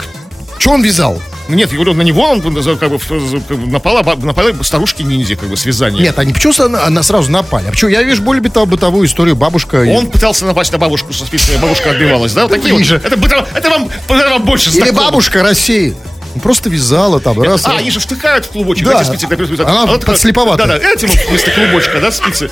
что он вязал? Ну, Нет, я говорю, на него он как бы, в- как бы напала, баб- напала старушки-ниндзя, как бы, с вязанием. Нет, они почему сразу на, на- сразу напали? А почему? Я вижу более быто- бытовую историю. Бабушка... и- Он пытался напасть на бабушку со спицами, бабушка отбивалась, да? Вот такие вот. Это, это, вам, это вам больше Или знакомо. бабушка рассеет. Ну, Просто вязала там. Раз, А, раз. они же втыкают в клубочек, Да. эти спицы. спицы. Она вот такая- подслеповатая. Да, да, этим вместо клубочка, да, спицы.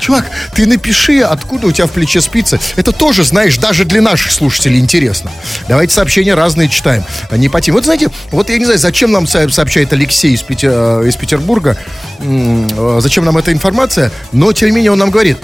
Чувак, ты напиши, откуда у тебя в плече спицы. Это тоже, знаешь, даже для наших слушателей интересно. Давайте сообщения разные читаем. а Не по теме. Вот знаете, вот я не знаю, зачем нам со- сообщает Алексей из, Пете- э, из Петербурга, э, зачем нам эта информация, но тем не менее он нам говорит,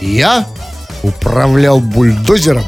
я управлял бульдозером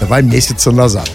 два месяца назад.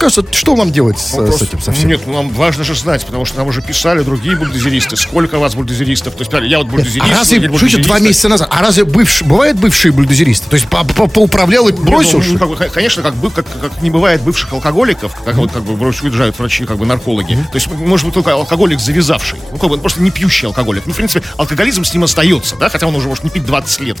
Кажется, что нам делать с, с этим совсем? Нет, ну нам важно же знать, потому что нам уже писали другие бульдозеристы. Сколько у вас бульдозеристов? То есть, я вот бульдозерист. А разве, значит, два месяца назад? А разве бывшие, бывают бывшие бульдозеристы? То есть по- по- поуправлял и бросил? Ну, что ли? ну, как конечно, как, как, как не бывает бывших алкоголиков, как вот как бы уезжают врачи, как бы наркологи. То есть может быть только алкоголик завязавший. Ну, как бы, просто не пьющий алкоголик. Ну, в принципе, алкоголизм с ним остается, да, хотя он уже может не пить 20 лет.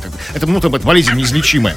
Как. Это, ну, там, это болезнь неизлечимая.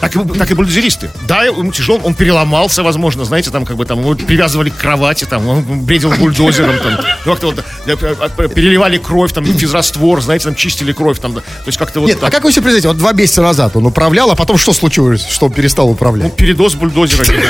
Так и, так и бульдозеристы. Да, ему тяжело, он переломался, возможно, знаете, там, как бы там его привязывали к кровати, там, он бредил бульдозером, там, ну, как-то вот, э, э, переливали кровь, там, физраствор, знаете, там, чистили кровь, там, то есть как-то вот Нет, а так. как вы себе представляете, вот два месяца назад он управлял, а потом что случилось, что он перестал Ну, управлять? передоз бульдозера, что ли,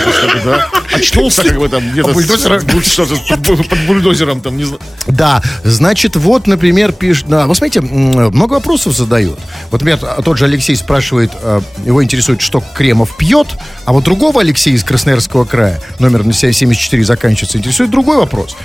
да. Очнулся, как бы там, где-то А под, бу- под бульдозером, там, не знаю. Да, значит, вот, например, пишет, да, вы смотрите, м, много вопросов задают. Вот, например, тот же Алексей спрашивает, э, его интересует, что Кремов пьет, а вот другого Алексея из Красноярского края, номер на 74 заканчивается, интересует другой вопрос.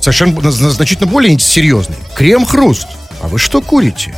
Совершенно на- на- значительно более серьезный. Крем-хруст. А вы что курите?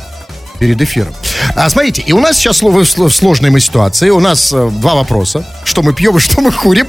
Перед эфиром. А, смотрите, и у нас сейчас слово в сло- в сложной мы ситуации. У нас э, два вопроса. Что мы пьем и что мы курим.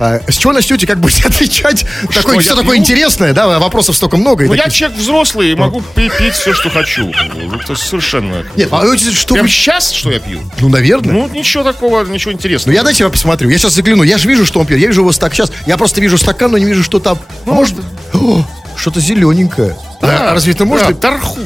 А, с чего начнете, как будете отвечать? Такое, я все такое пью? интересное, да, вопросов столько много. Ну, я таких- человек взрослый и могу пи- пить все, что хочу. Это совершенно... Нет, а вы что Прям вы... сейчас, что я пью? Ну, наверное. Ну, ничего такого, ничего Ну, интересного. я дайте я посмотрю. Я сейчас загляну. Я же вижу, что он пьет. Я вижу его стак. Сейчас я просто вижу стакан, но не вижу, что там. А может... О, что-то зелененькое. А, разве это может Да, быть? Тарху.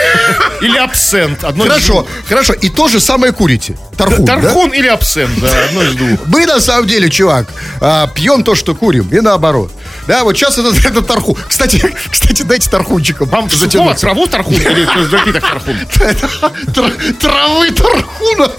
Или абсент. Одно Хорошо, хорошо. И то же самое курите. Тархун, да? Тархун или абсент, да, одно из двух. Мы на самом деле, чувак, а, пьем то, что курим, и наоборот. Да, вот сейчас это, это тарху. Кстати, кстати, дайте тархунчиком. Вам сухого затянуться. траву тархун или напиток тархун? Травы тархуна.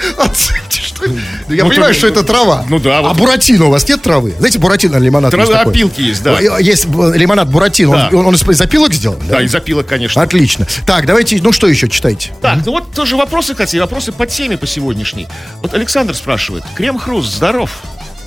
Ну, Я Ну, понимаю, то- что это трава. ну да, А буратино у вас нет травы? Знаете, буратино лимонад такой. опилки есть, да. Есть лимонад буратино. Он, из опилок сделан? Да, из опилок, конечно. Отлично. Так, давайте, ну что еще читайте? Так, ну вот тоже вопросы, кстати, вопросы по теме по сегодняшней. Вот Александр спрашивает, крем-хруст здоров?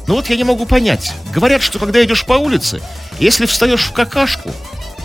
Ну вот я не могу понять. Говорят, что когда идешь по улице, если встаешь в какашку,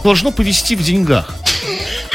должно повести в деньгах.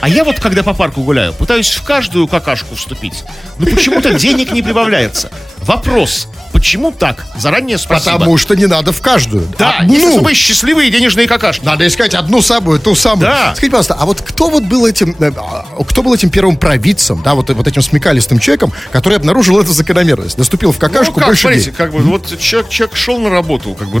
А я вот, когда по парку гуляю, пытаюсь в каждую какашку вступить. Но почему-то денег не прибавляется. Вопрос, почему так? Заранее спасибо. Потому что не надо в каждую. Да, Одну. есть особые счастливые денежные какашки. Надо искать одну самую, ту самую. Да. Скажите, пожалуйста, а вот кто вот был этим, э, а, кто был этим первым провидцем, да, вот, вот этим смекалистым человеком, который обнаружил эту закономерность? Наступил в какашку ну, как, больше смотрите, денег. как бы, вот человек, человек шел на работу, как бы,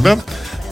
да,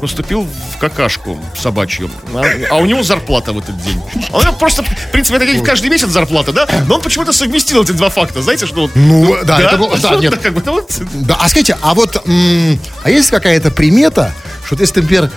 наступил в какашку собачью, а, а у него зарплата в этот день. А он её просто принципе, это каждый месяц зарплата, да? Но он почему-то совместил эти два факта, знаете, что... Ну, да, это было- да, нет. так как бы, ну, вот, Да, а скажите, а вот, а есть какая-то примета, что если, например,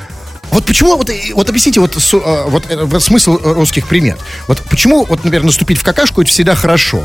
вот почему, вот, вот объясните, вот, э, вот, э, вот смысл русских примет. Вот почему, вот, например, наступить в какашку это всегда хорошо.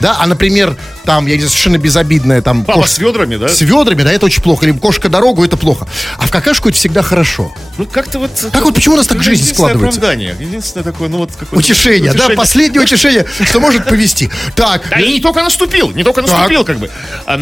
Да, а, например, там, я не знаю, совершенно безобидная, там... Папа кош- с ведрами, да? С ведрами, да, это очень плохо. Или кошка дорогу, это плохо. А в какашку это всегда хорошо. Ну, как-то вот... Так вот почему у нас так жизнь складывается? оправдание. Единственное такое, ну, вот... какое-то Утешение, да, последнее утешение, что может повести. Так, Да и не только наступил, не только наступил, как бы. А,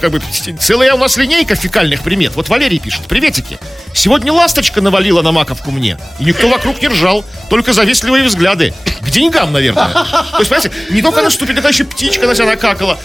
как бы целая у нас линейка фекальных примет. Вот Валерий пишет. Приветики. Сегодня ласточка навалила на маковку мне. И никто вокруг не ржал. Только завистливые взгляды. К деньгам, наверное. То есть, понимаете, не только наступил, это еще птичка на тебя накакала.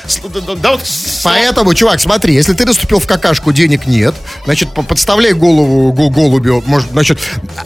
Да- вот... Поэтому, чувак, смотри, если ты наступил в какашку, денег нет, значит, по- подставляй голову голубю, может, значит,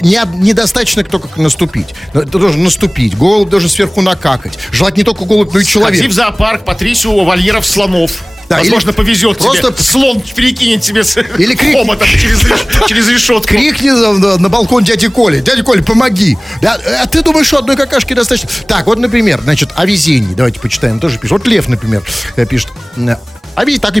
не, недостаточно только наступить. Ты должен наступить, голубь должен сверху накакать. Желать не только голубь, но и человек. в зоопарк, потрись у вольеров слонов. Да, Возможно, или повезет просто- тебе. Слон перекинет тебе с Или крик- хомотом через, через решетку. Крикни на, на- балкон дяди Коли. Дядя Коля, помоги. Да, а ты думаешь, что одной какашки достаточно? Так, вот, например, значит, о везении. Давайте почитаем. Тоже пишет. Вот Лев, например, э, пишет. э, О, ве- так и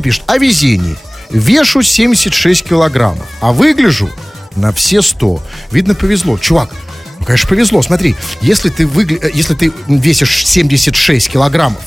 пишет. О везении. Вешу 76 килограммов, а выгляжу на все 100. Видно, повезло. Чувак, ну, конечно, повезло. Смотри, если ты, выгля... э, если ты весишь 76 килограммов,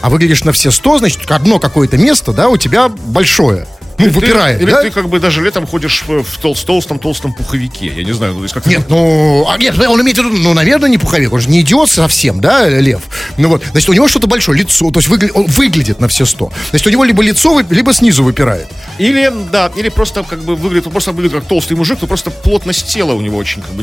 а выглядишь на все 100, значит, одно какое-то место, да, у тебя большое. Ну, Ты- выпирает, Или да? ты как бы даже летом ходишь в, в тол- толстом-толстом пуховике. Я не знаю, ну, то есть как Нет, ну, а нет, он имеет в виду, ну, наверное, не пуховик, он же не идиот совсем, да, лев. Ну вот, значит, у него что-то большое, лицо, то есть выгля- он выглядит на все сто. Значит, у него либо лицо, либо снизу выпирает. Или, да, или просто как бы выглядит, он просто выглядит как толстый мужик, но просто плотность тела у него очень как бы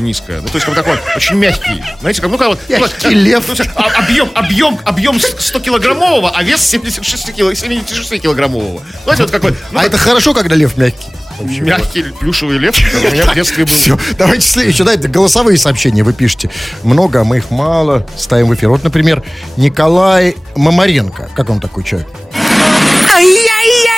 низкая. Ну, то есть как бы такой очень мягкий. Знаете, как, ну, как вот... Мягкий ну, лев. ну, а- объем, объем, объем 100 килограммового, а вес 76, кило, 76 килограммового. Знаете, вот какой... Ну, а это хорошо, когда лев мягкий. мягкий плюшевый лев, у меня в детстве был. Все, давайте следующее. Дайте голосовые сообщения вы пишете. Много, а мы их мало ставим в эфир. Вот, например, Николай Мамаренко. Как он такой человек?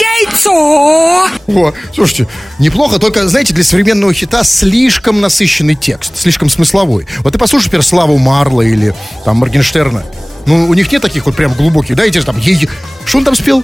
Яйцо! О, слушайте, неплохо, только, знаете, для современного хита слишком насыщенный текст, слишком смысловой. Вот ты послушай, например, Славу Марла или там Моргенштерна. Ну, у них нет таких вот прям глубоких, да, эти же там, е- что он там спел?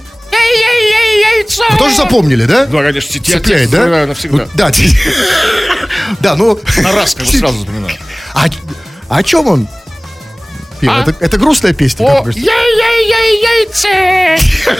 Вы тоже запомнили, да? Да, конечно, те- те- Цепляет, те- да? Навсегда. Да, да, ну... На раз как бы сразу запоминаю. А, а о чем он пел? А? Это, это грустная песня, кажется? яй-яй-яй-яйце!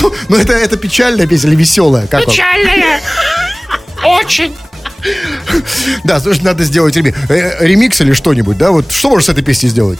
Ну, ну, это, это печальная песня или веселая? Как? Печальная! Очень! Да, слушай, надо сделать реми- э, ремикс или что-нибудь, да? Вот что можно с этой песней сделать?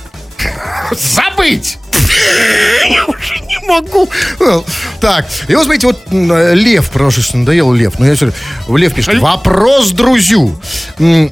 Забыть! могу. Well, Так, и вот смотрите, вот э, Лев, потому что надоел Лев. Но я все Лев пишет, вопрос друзю. Э,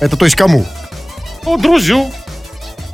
Это то есть кому? Ну, друзю.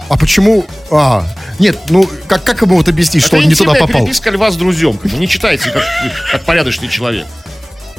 А почему? А, нет, ну, как, как ему вот объяснить, что Это он не туда попал? переписка льва с друзьем. Не читайте, как, как порядочный человек.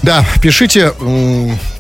Да, пишите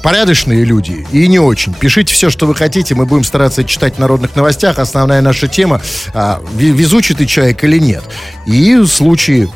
порядочные люди и не очень. Пишите все, что вы хотите. Мы будем стараться читать в народных новостях. Основная наша тема а, ве- везучий ты человек или нет. И случаи,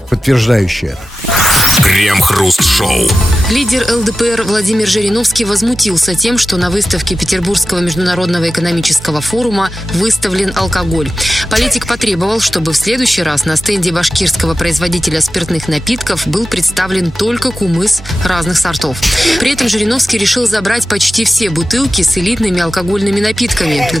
подтверждающие это. Крем-хруст-шоу. Лидер ЛДПР Владимир Жириновский возмутился тем, что на выставке Петербургского международного экономического форума выставлен алкоголь. Политик потребовал, чтобы в следующий раз на стенде башкирского производителя спиртных напитков был представлен только кумыс разных сортов. При этом Жириновский решил забрать почти все бутылки с элитными алкогольными напитками. Для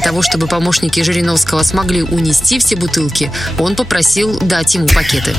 того, чтобы помощники Жириновского смогли унести все бутылки, он попросил дать ему пакеты.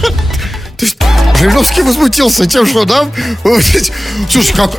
То есть Жириновский возмутился тем, что да, слушай, как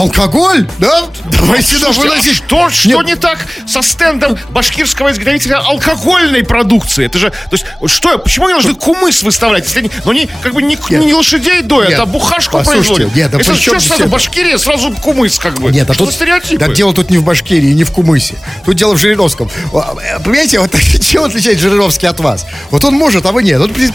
алкоголь, да? Давайте да, Слушайте, а выносить. что, что Нет. не так со стендом башкирского изготовителя алкогольной продукции? Это же, то есть, что, почему они должны кумыс выставлять? Если они, ну, они как бы не, Нет. не лошадей доят, Нет. а бухашку Послушайте, производят. нет, да Если что сразу это? Башкирия, сразу кумыс как бы. Нет, а что тут, стереотипы? да дело тут не в Башкирии, не в Кумысе. Тут дело в Жириновском. Э, Понимаете, вот чем отличает Жириновский от вас? Вот он может, а вы нет. Вот пред-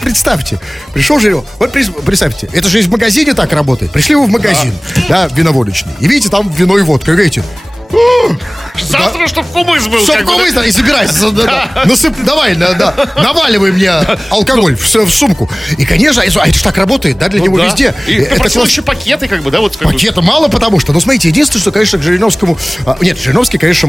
представьте, пришел Жириновский, вот представьте, это же из магазине так работает. Пришли вы в магазин, да, виноводочный, и видите, там вино и водка, и говорите, «О, Завтра, чтоб кумыс был. Чтоб кумыс, да, и собирайся. да, да. Насып- давай, да, да, наваливай мне алкоголь в, с- в сумку. И, конечно, а это же так работает, да, для Ну него да. везде. И Э, попросил класс- еще пакеты, как бы, да, вот. как бы. Пакета мало, потому что, ну, смотрите, единственное, что, конечно, к Жириновскому... а, нет, Жириновский, конечно,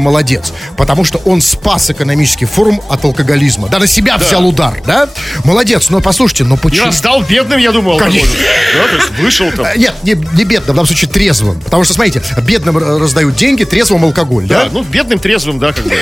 молодец, потому что он спас экономический форум от алкоголизма. Да, на себя взял удар, да? Молодец, но послушайте, но почему... раздал бедным, я думал. Конечно. Да, то есть вышел там. Э, Нет, не, не бедным, в данном случае трезвым. Потому что, смотрите, бедным э, раздают деньги, трезвым алкоголь, да? Да, ну, бедным, трезвым, да, как бы.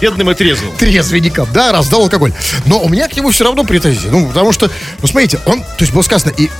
Бедным и трезвым. трезвенникам, да, раздал алкоголь. Но у меня к нему все равно претензии. Ну, потому что, ну, смотрите, он, то есть было сказано, и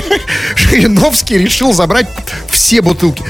Жириновский решил забрать все бутылки.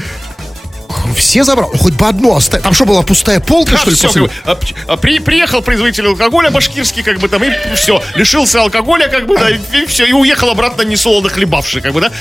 Все забрал? Хоть бы одну оставил. Там что, была пустая полка, Да, что ли, всё, после? как бы, а, а, при- приехал производитель алкоголя башкирский, как бы там, и все, лишился алкоголя, как бы, да, и, все, и уехал обратно несолоно хлебавший, как бы, да.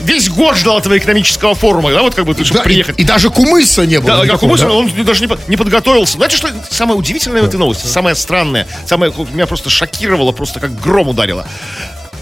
Весь год ждал этого экономического форума, да, вот как бы, чтобы Да, и, приехать. и даже кумыса не было. Да, как никакого, мысль, да? он даже не, не подготовился. Знаете, что самое удивительное в этой новости? Самое странное, самое меня просто шокировало, просто как гром ударило.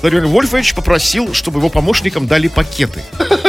Владимир Вольфович попросил, чтобы его помощникам дали пакеты.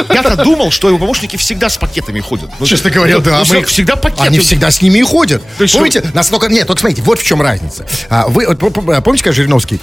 Я-то думал, что его помощники всегда с пакетами ходят. Ну, Честно говоря, ну, да. ну, мы- всегда пакеты. Они всегда с ними и ходят. Есть Помните, настолько... Нет, только смотрите, вот в чем разница. А, вы, помните, как Жириновский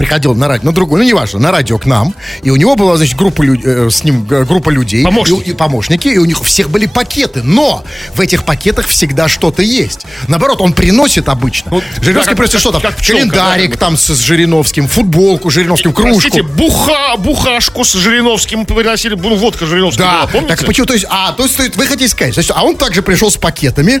приходил на радио, на другую, ну неважно, на радио к нам, и у него была, значит, группа, лю- э, с ним группа людей. Помощники. И, и помощники, и у них у всех были пакеты, но в этих пакетах всегда что-то есть. Наоборот, он приносит обычно. Ну, Жириновский как- приносит как- что там? как пчелка, Календарик да, там с, с Жириновским, футболку Жириновским, кружку. Простите, буха, бухашку с Жириновским приносили, ну, водка Жириновская Да, была, помните? так почему, то есть, а, то есть вы хотите сказать, значит, а он также пришел с пакетами,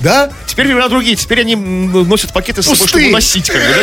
да, Теперь времена другие, теперь они носят пакеты с собой, чтобы носить, как бы, да,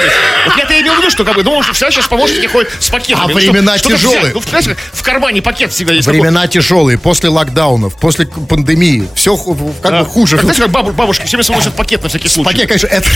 Вот я-то имел в виду, что, как бы, думал, что всегда сейчас помощники ходят с пакетами. А Ну, времена что- тяжелые. взять. Ну, как в кармане пакет всегда есть. Времена тяжелые, после локдаунов, после пандемии, все как Да. бы хуже. Как, знаете, как бабу- бабушки все время с собой носят пакет на всякий случай. Пакет, конечно, это,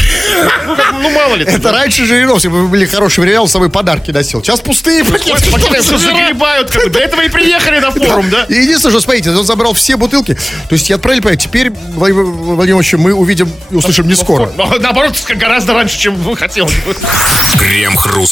Ну, как, ну, мало ли. это раньше Жириновский вы были хорошие времена, он с собой подарки носил. Сейчас пустые пакеты. Пакеты все загребают, как бы. До этого и приехали на форум, да? И единственное, что, смотрите, он забрал все бутылки. То есть я правильно понимаю, теперь, Владимир Владимирович, мы увидим и услышим не скоро. Ну, Наоборот, гораздо раньше, чем вы хотели.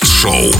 Крем-хруст-шоу.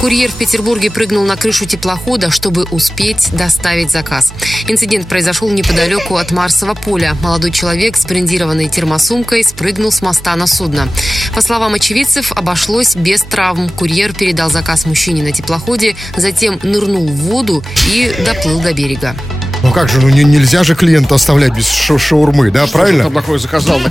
Курьер в Петербурге прыгнул на крышу теплохода, чтобы успеть доставить заказ. Инцидент произошел неподалеку от Марсового поля. Молодой человек с брендированной термосумкой спрыгнул с моста на судно. По словам очевидцев, обошлось без травм. Курьер передал заказ мужчине на теплоходе, затем нырнул в воду и доплыл до берега. Ну как же, ну не- нельзя же клиента оставлять без ша- шаурмы, да, правильно? Там такое заказал на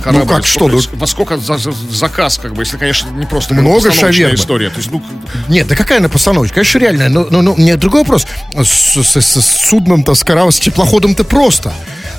корабль. Ну, как что, Сколько- ну- Во сколько за- за- заказ, как бы, если, конечно, не просто Много шавермы. история. То есть, ну, Нет, да какая она постановочка? Конечно, реальная. Но, но, но меня другой вопрос. С, с- с- с судном-то, с кораблем, с теплоходом-то просто.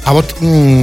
А вот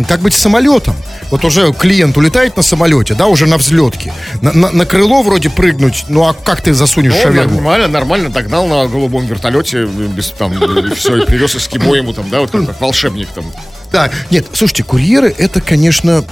как быть с самолетом? Вот уже клиент улетает на самолете, да, уже на взлетке. На, на- на крыло вроде прыгнуть, ну а как ты засунешь ну, шаверму? нормально, нормально догнал на голубом вертолете, без, там, все, и привез эскимо ему, там, да, вот как, как волшебник, там. Так, нет, слушайте, курьеры это, конечно,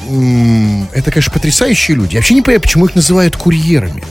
это, конечно, потрясающие люди. Я вообще не понимаю, почему их называют курьерами.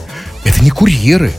Это не курьеры.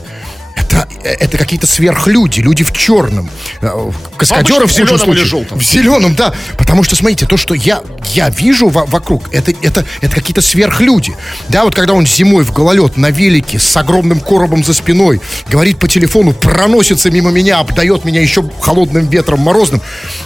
Это, это какие-то сверхлюди, люди в черном. Э, Каскадеры в зеленом или случае. желтом. В зеленом, да. Потому что, смотрите, то, что я, я вижу во- вокруг, это, это, это какие-то сверхлюди. Да, вот когда он зимой в гололед на велике с огромным коробом за спиной, говорит по телефону, проносится мимо меня, обдает меня еще холодным ветром морозным,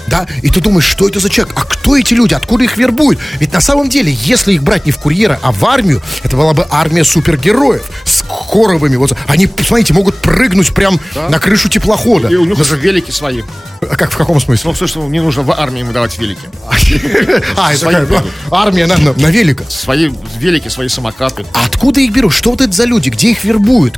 да, и ты думаешь, что это за человек? А кто эти люди? Откуда их вербуют? Ведь на самом деле, если их брать не в курьера, а в армию, это была бы армия супергероев с коробами. Вот, они, посмотрите, могут прыгнуть прям на крышу теплохода. И у них уже велики свои. А как, в каком смысле? Ну, в смысле, не нужно в армии ему давать велики. А, это армия на, великах. Свои велики, свои самокаты. А откуда их берут? Что вот это за люди? Где их вербуют?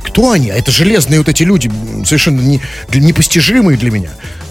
Кто они? А это железные вот эти люди, совершенно непостижимые для меня.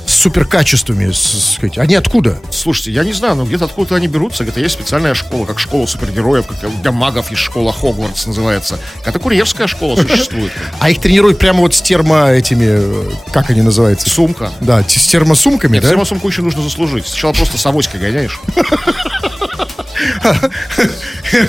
Суперкачествами, с- сказать. Они откуда? Слушайте, я не знаю, но где-то откуда они берутся. Где-то есть специальная школа, как школа супергероев, как для магов есть школа Хогвартс называется. Это курьерская школа существует. А их тренируют прямо вот с термо этими, э, как они называются? Сумка. Да, с термосумками, Нет, да? термосумку еще нужно заслужить. Сначала просто с авоськой гоняешь.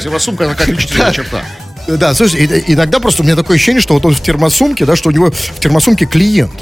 Термосумка, она как отличительная черта. Да, слушай, иногда просто у меня такое ощущение, что вот он в термосумке, да, что у него в термосумке клиент.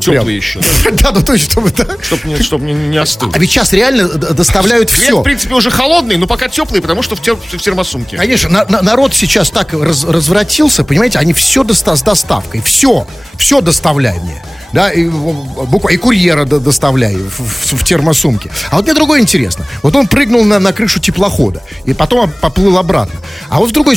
Теплый еще. Да, ну то есть, чтобы... да. Чтоб не, чтоб не, не остыл. А ведь сейчас реально доставляют все. в принципе, уже холодный, но пока теплый, потому что в, тер- в термосумке. Конечно, на- на- народ сейчас так раз- развратился, понимаете, они все с доставкой, все, все доставляй мне. Да, и, буква- и курьера до- доставляй в, в- в термосумке. А вот мне другое интересно. Вот он прыгнул на, на крышу теплохода и потом поплыл обратно. А вот в другой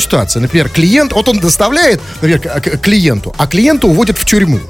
ситуации, например, клиент, вот он доставляет, например, клиенту, а клиента уводят в тюрьму.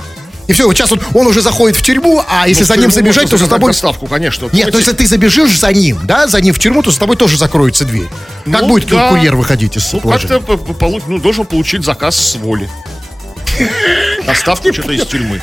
И все, вот сейчас он, он уже заходит в тюрьму, а если Ну, за ним забежать, то за тобой... доставку, конечно. Нет, ну Помните, если ты забежишь за ним, да, за ним в тюрьму, то за тобой тоже закроется дверь. Как Ну, будет да. курьер выходить из Ну, положения? как-то ну, должен получить заказ с воли. Доставку что-то из тюрьмы.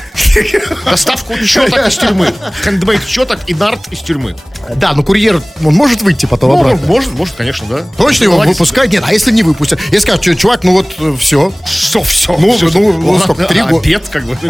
Доставку четок из тюрьмы. Хендмейд четок и нарт из тюрьмы. Да, но курьер, он может выйти потом Ну, обратно? может, может, конечно, да. Точно его выпускать? Нет, а если не выпустят? Скажут, «Чё, чувак, ну вот все. Все, все. Ну, ну, ну, сколько, три года? Обед, как бы.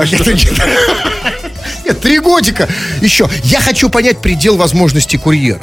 Нет, три годика еще. Я хочу понять предел возможностей курьера.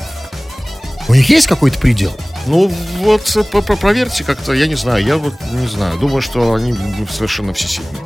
У них есть какой-то предел? Ну, вот э, проверьте как-то, я не знаю, я вот не знаю. Думаю, что они совершенно всесильные.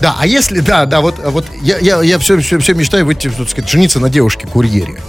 Да, а если, да, да, вот, вот я, я, я все, все, все мечтаю выйти, так сказать, жениться на девушке-курьере.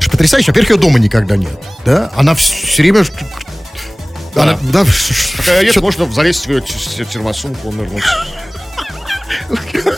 Это потрясающе. Во-первых, ее дома никогда нет. Да? Она все время... Она, да, Такая есть, можно залезть в ее термосумку, нырнуть.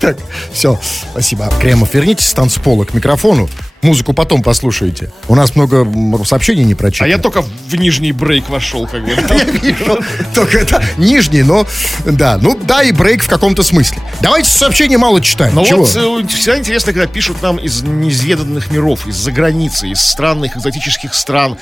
Так, все, спасибо. Кремов, вернитесь с танцпола к микрофону. Музыку потом послушайте. У нас много сообщений не А прочитано. я только в нижний брейк вошел, как бы. Только это нижний, но да, ну да, и брейк в каком-то смысле. Давайте сообщения мало читаем. Но Чего? вот э, всегда интересно, когда пишут нам из неизведанных миров, из-за границы, из странных экзотических стран.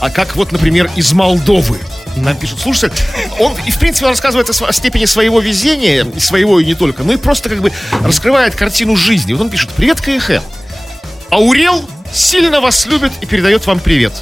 А как вот, например, из Молдовы. Нам пишут, слушайте, он и в принципе рассказывает о, степени своего везения, своего и не только, ну и просто как бы раскрывает картину жизни. Вот он пишет, привет, КХ. Аурел сильно вас любит и передает вам привет.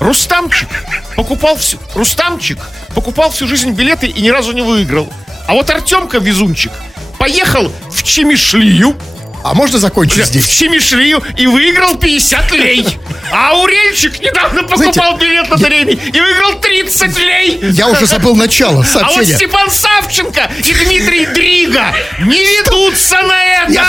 Рустамчик покупал всю... Рустамчик покупал всю жизнь билеты и ни разу не выиграл. А вот Артемка Везунчик поехал в Чемишлию, А можно закончить в здесь? Чемишлию и выиграл 50 лей. А Аурельчик недавно покупал билет на лотерейный и выиграл 30 лей. Я уже забыл начало А вот сообщения. Степан Савченко и Дмитрий Дрига не ведутся на это. Я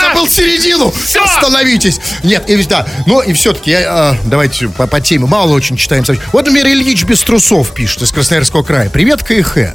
забыл середину. Всё. Остановитесь. Нет, и да. Ну и все-таки, я, а, давайте по, по теме. Мало очень читаем. сообщения. Вот, например, Ильич без трусов пишет из Красноярского края. Привет, КХ.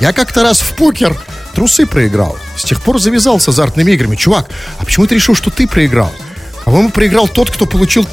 Я как-то раз в покер трусы проиграл. С тех пор завязал с азартными играми. Чувак, а почему ты решил, что ты проиграл? По-моему, проиграл тот, кто получил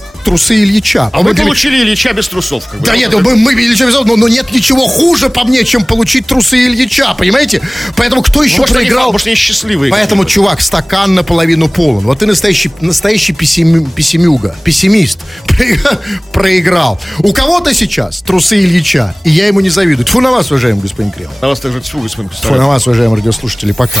трусы Ильича. А мы получили Ильича без трусов. Как бы. Да нет, мы, мы Ильича вязал, но, но нет ничего хуже по мне, чем получить трусы Ильича, понимаете? Поэтому кто еще Ну, может, они, проиграл? может, они счастливые. Поэтому, чувак, стакан наполовину полон. Вот ты настоящий, настоящий пессими- пессимюга, пессимист. Проигра- Проиграл. У кого-то сейчас трусы Ильича, и я ему не завидую. Тьфу на вас, уважаемый господин Крем. На вас также тьфу, господин Тьфу на вас, уважаемые радиослушатели, пока.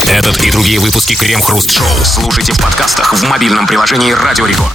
Этот и другие выпуски Крем Хруст Шоу слушайте в подкастах в мобильном приложении Радио Рекорд.